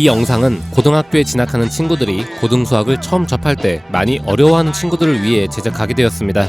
이 영상은 고등학교에 진학하는 친구들이 고등수학을 처음 접할 때 많이 어려워하는 친구들을 위해 제작하게 되었습니다.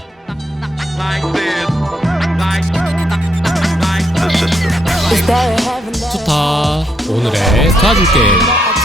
좋다. 오늘의 도와줄게.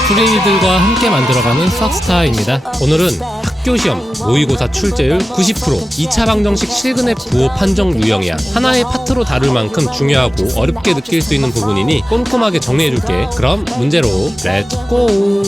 프리니들과 함께 만들어가는 수학스타입니다. 오늘은 학교 시험 모의고사 출제율 90% 2차 방정식 실근의 부호 판정 유형이야. 하나의 파트로 다룰 만큼 중요하고 어렵게 느낄 수 있는 부분이니 꼼꼼하게 정리해줄게. 그럼 문제로 렛츠고!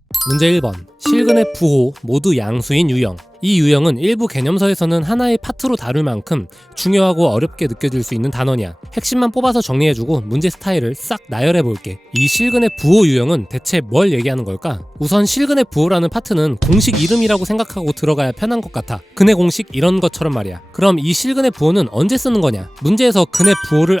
문제 1번. 실근의 부호 모두 양수인 유형. 이 유형은 일부 개념서에서는 하나의 파트로 다룰 만큼 중요하고 어렵게 느껴질 수 있는 단원이야. 핵심만 뽑아서 정리해주고 문제 스타일을 싹 나열해볼게. 이 실근의 부호 유형은 대체 뭘 얘기하는 걸까? 우선 실근의 부호라는 파트는 공식 이름이라고 생각하고 들어가야 편한 것 같아. 근의 공식 이런 것처럼 말이야. 그럼 이 실근의 부호는 언제 쓰는 거냐? 문제에서 근의 부호를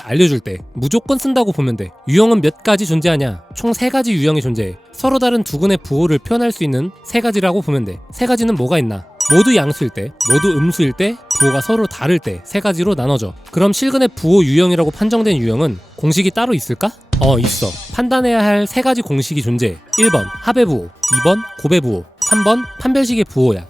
알려줄 때 무조건 쓴다고 보면 돼. 유형은 몇 가지 존재하냐? 총 세 가지 유형이 존재해. 서로 다른 두 근의 부호를 표현할 수 있는 세 가지라고 보면 돼. 세 가지는 뭐가 있나? 모두 양수일 때, 모두 음수일 때, 부호가 서로 다를 때 세 가지로 나눠져. 그럼 실근의 부호 유형이라고 판정된 유형은 공식이 따로 있을까? 어, 있어. 판단해야 할 세 가지 공식이 존재해. 1번 합의 부호, 2번 고배 부호, 3번 판별식의 부호야.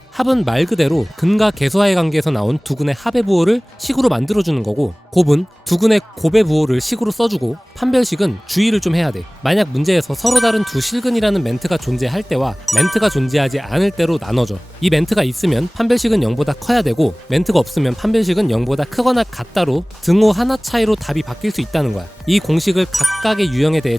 합은 말 그대로 근과 계수와의 관계에서 나온 두 근의 합의 부호를 식으로 만들어주는 거고 곱은 두 근의 곱의 부호를 식으로 써주고 판별식은 주의를 좀 해야 돼. 만약 문제에서 서로 다른 두 실근이라는 멘트가 존재할 때와 멘트가 존재하지 않을 때로 나눠져. 이 멘트가 있으면 판별식은 0보다 커야 되고 멘트가 없으면 판별식은 0보다 크거나 같다로 등호 하나 차이로 답이 바뀔 수 있다는 거야. 이 공식을 각각의 유형에 대해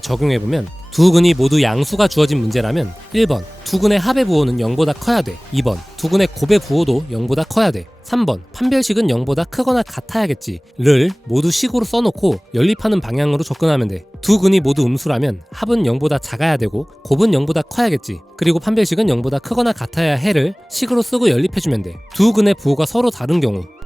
적용해보면 두 근이 모두 양수가 주어진 문제라면 1번 두 근의 합의 부호는 0보다 커야 돼 2번 두 근의 곱의 부호도 0보다 커야 돼 3번 판별식은 0보다 크거나 같아야겠지 를 모두 식으로 써놓고 연립하는 방향으로 접근하면 돼 두 근이 모두 음수라면 합은 0보다 작아야 되고 곱은 0보다 커야겠지 그리고 판별식은 0보다 크거나 같아야 해를 식으로 쓰고 연립해주면 돼 두 근의 부호가 서로 다른 경우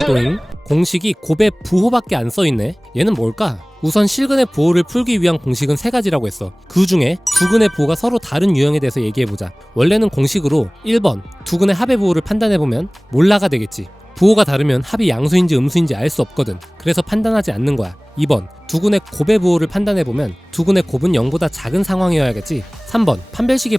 또잉 공식이 곱의 부호밖에 안 써있네 얘는 뭘까? 우선 실근의 부호를 풀기 위한 공식은 세 가지라고 했어. 그 중에 두 근의 부호가 서로 다른 유형에 대해서 얘기해보자. 원래는 공식으로 1번 두 근의 합의 부호를 판단해보면 몰라가 되겠지. 부호가 다르면 합이 양수인지 음수인지 알 수 없거든. 그래서 판단하지 않는 거야. 2번 두 근의 곱의 부호를 판단해보면 두 근의 곱은 0보다 작은 상황이어야겠지. 3번 판별식의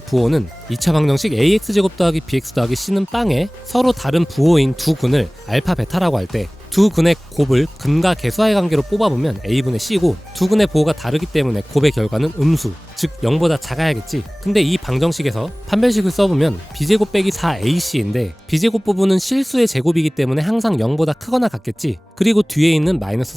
부호는 2차 방정식 ax제곱 더하기 bx 더하기 c는 빵에 서로 다른 부호인 두 근을 알파 베타라고 할 때두 근의 곱을 근과 계수와의 관계로 뽑아보면 a분의 c고 두 근의 부호가 다르기 때문에 곱의 결과는 음수 즉 0보다 작아야겠지? 근데 이 방정식에서 판별식을 써보면 b제곱 빼기 4ac인데 b제곱 부분은 실수의 제곱이기 때문에 항상 0보다 크거나 같겠지? 그리고 뒤에 있는 마이너스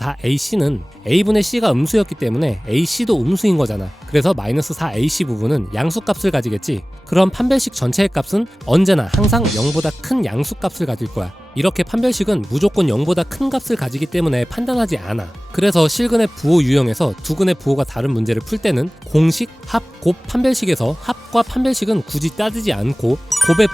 4ac는 a분의 c가 음수였기 때문에 ac도 음수인 거잖아. 그래서 마이너스 4ac 부분은 양수값을 가지겠지? 그럼 판별식 전체의 값은 언제나 항상 0보다 큰 양수값을 가질 거야 이렇게 판별식은 무조건 0보다 큰 값을 가지기 때문에 판단하지 않아. 그래서 실근의 부호 유형에서 두 근의 부호가 다른 문제를 풀 때는 공식, 합, 곱 판별식에서 합과 판별식은 굳이 따지지 않고 곱의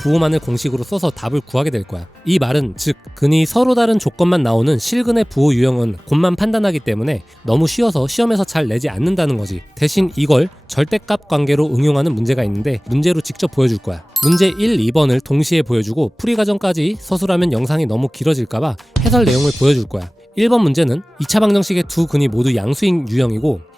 부호만을 공식으로 써서 답을 구하게 될 거야. 이 말은 즉 근이 서로 다른 조건만 나오는 실근의 부호 유형은 곱만 판단하기 때문에 너무 쉬워서 시험에서 잘 내지 않는다는 거지. 대신 이걸 절대값 관계로 응용하는 문제가 있는데 문제로 직접 보여줄 거야. 문제 1, 2번을 동시에 보여주고 풀이 과정까지 서술하면 영상이 너무 길어질까봐 해설 내용을 보여줄 거야. 1번 문제는 2차 방정식의 두 근이 모두 양수인 유형이고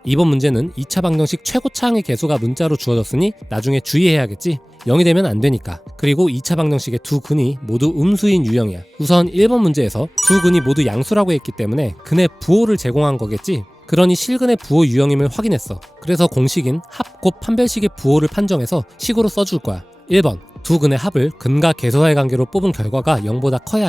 2번 문제는 2차 방정식 최고차항의 개수가 문자로 주어졌으니 나중에 주의해야겠지. 0이 되면 안 되니까. 그리고 2차 방정식의 두 근이 모두 음수인 유형이야. 우선 1번 문제에서 두 근이 모두 양수라고 했기 때문에 근의 부호를 제공한 거겠지. 그러니 실근의 부호 유형임을 확인했어. 그래서 공식인 합 곱 판별식의 부호를 판정해서 식으로 써줄 거야. 1번 두 근의 합을 근과 계수와의 관계로 뽑은 결과가 0보다 커야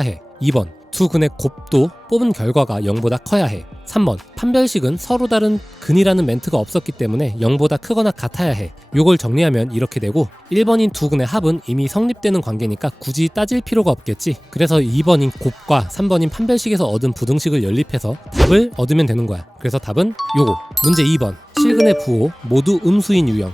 해. 2번 두 근의 곱도 뽑은 결과가 0보다 커야 해. 3번 판별식은 서로 다른 근이라는 멘트가 없었기 때문에 0보다 크거나 같아야 해. 요걸 정리하면 이렇게 되고 1번인 두 근의 합은 이미 성립되는 관계니까 굳이 따질 필요가 없겠지. 그래서 2번인 곱과 3번인 판별식에서 얻은 부등식을 연립해서 답을 얻으면 되는 거야. 그래서 답은 요거. 문제 2번 실근의 부호 모두 음수인 유형.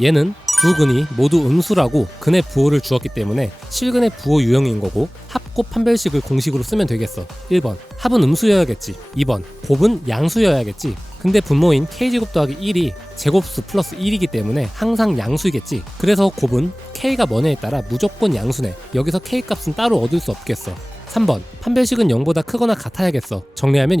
얘는 두 근이 모두 음수라고 근의 부호를 주었기 때문에 실근의 부호 유형인 거고 합곱 판별식을 공식으로 쓰면 되겠어. 1번 합은 음수여야겠지. 2번 곱은 양수여야겠지. 근데 분모인 k제곱 더하기 1이 제곱수 플러스 1이기 때문에 항상 양수이겠지. 그래서 곱은 k가 뭐냐에 따라 무조건 양수네. 여기서 k 값은 따로 얻을 수 없겠어 3번. 판별식은 0보다 크거나 같아야겠어. 정리하면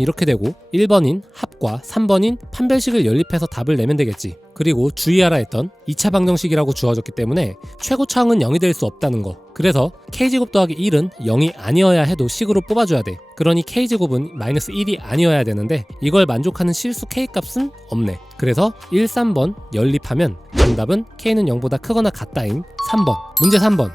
이렇게 되고 1번인 합과 3번인 판별식을 연립해서 답을 내면 되겠지. 그리고 주의하라 했던 2차 방정식이라고 주어졌기 때문에 최고차항은 0이 될 수 없다는 거. 그래서 k제곱 더하기 1은 0이 아니어야 해도 식으로 뽑아줘야 돼. 그러니 k제곱은 마이너스 1이 아니어야 되는데 이걸 만족하는 실수 k값은 없네. 그래서 1, 3번 연립하면 정답은 k는 0보다 크거나 같다인 3번. 문제 3번.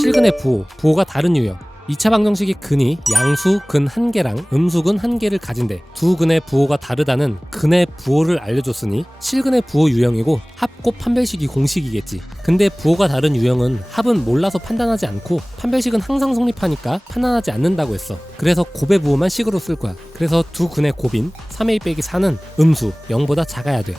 실근의 부호. 부호가 다른 유형 2차 방정식이 근이 양수 근 한 개랑 음수 근한 개를 가진대 두 근의 부호가 다르다는 근의 부호를 알려줬으니 실근의 부호 유형이고 합곱 판별식이 공식이겠지. 근데 부호가 다른 유형은 합은 몰라서 판단하지 않고 판별식은 항상 성립하니까 판단하지 않는다고 했어. 그래서 곱의 부호만 식으로 쓸 거야. 그래서 두 근의 곱인 3a 빼기 4는 음수 0보다 작아야 돼.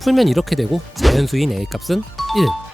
풀면 이렇게 되고 자연수인 a 값은 1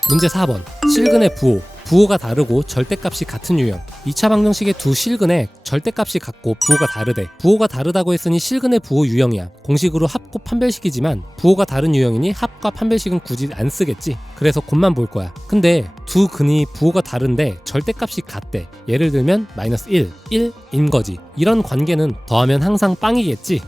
문제 4번. 실근의 부호. 부호가 다르고 절대값이 같은 유형 2차 방정식의 두 실근의 절대값이 같고 부호가 다르대. 부호가 다르다고 했으니 실근의 부호 유형이야. 공식으로 합곱 판별식이지만 부호가 다른 유형이니 합과 판별식은 굳이 안 쓰겠지. 그래서 곱만 볼 거야. 근데 두 근이 부호가 다른데 절대값이 같대. 예를 들면 마이너스 1, 1인 거지. 이런 관계는 더하면 항상 빵이겠지.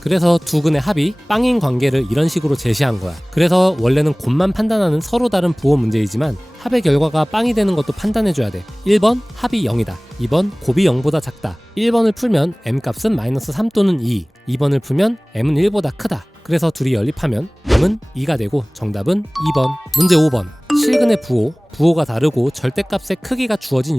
그래서 두 근의 합이 빵인 관계를 이런 식으로 제시한 거야. 그래서 원래는 곱만 판단하는 서로 다른 부호 문제이지만 합의 결과가 빵이 되는 것도 판단해줘야 돼. 1번 합이 0이다 2번 곱이 0보다 작다. 1번을 풀면 m 값은 마이너스 3 또는 2 2번을 풀면 m은 1보다 크다. 그래서 둘이 연립하면 m은 2가 되고 정답은 2번. 문제 5번 실근의 부호 부호가 다르고 절대값의 크기가 주어진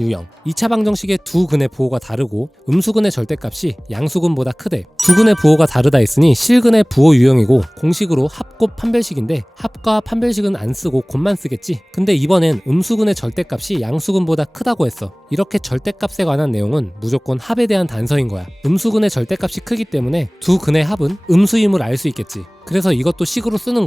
유형. 2차 방정식의 두 근의 부호가 다르고 음수근의 절대값이 양수근보다 크대. 두 근의 부호가 다르다 했으니 실근의 부호 유형이고 공식으로 합곱 판별식인데 합과 판별식은 안 쓰고 곱만 쓰겠지. 근데 이번엔 음수근의 절대값이 양수근보다 크다고 했어. 이렇게 절대값에 관한 내용은 무조건 합에 대한 단서인 거야. 음수근의 절대값이 크기 때문에 두 근의 합은 음수임을 알 수 있겠지 그래서 이것도 식으로 쓰는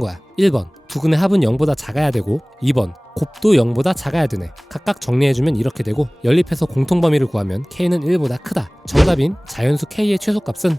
거야 1번 두 근의 합은 0보다 작아야 되고 2번 곱도 0보다 작아야 되네 각각 정리해주면 이렇게 되고 연립해서 공통 범위를 구하면 k는 1보다 크다 정답인 자연수 k의 최소값은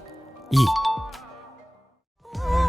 2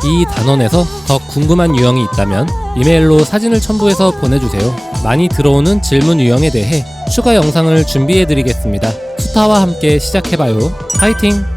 이 단원에서 더 궁금한 유형이 있다면 이메일로 사진을 첨부해서 보내주세요. 많이 들어오는 질문 유형에 대해 추가 영상을 준비해드리겠습니다. 수타와 함께 시작해봐요. 파이팅!